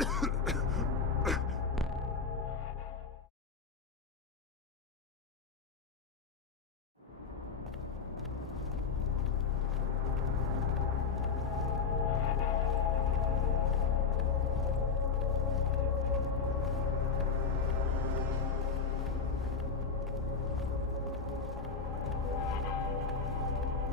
Ahem.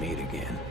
mate again.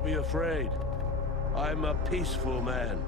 Don't be afraid. I'm a peaceful man.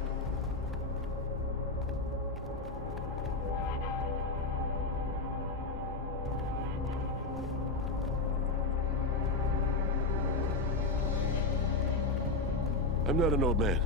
I'm not an old man,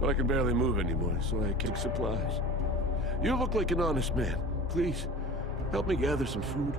but I can barely move anymore, so I take supplies. You look like an honest man. Please, help me gather some food.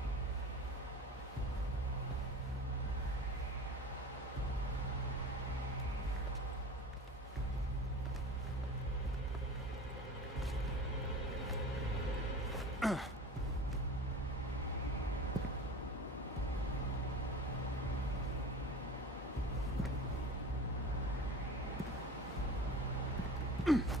Mm-hmm.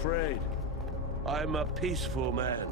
afraid. I'm a peaceful man.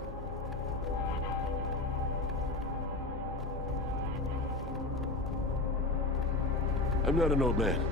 I'm not an old man,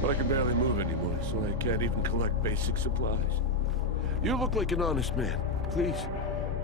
but I can barely move anymore, so I can't even collect basic supplies. You look like an honest man. Please,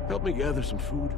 help me gather some food.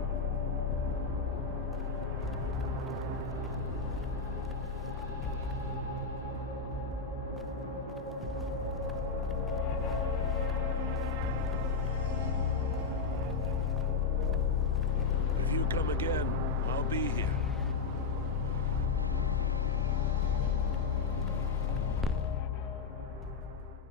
Come again, I'll be here.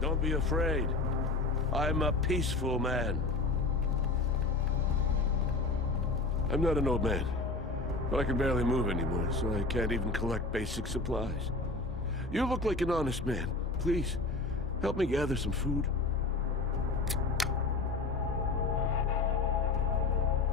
Don't be afraid. I'm a peaceful man. I'm not an old man, but I can barely move anymore, so I can't even collect basic supplies. You look like an honest man. Please, help me gather some food.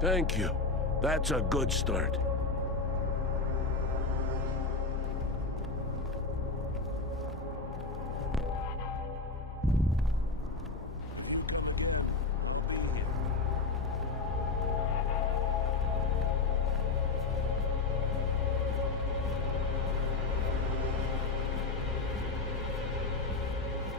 Thank you. That's a good start.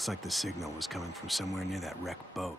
Looks like the signal was coming from somewhere near that wrecked boat.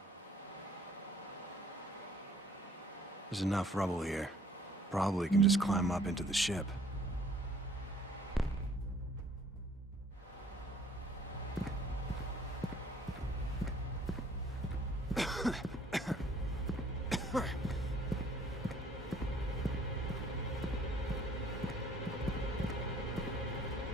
There's enough rubble here. Probably can just climb up into the ship.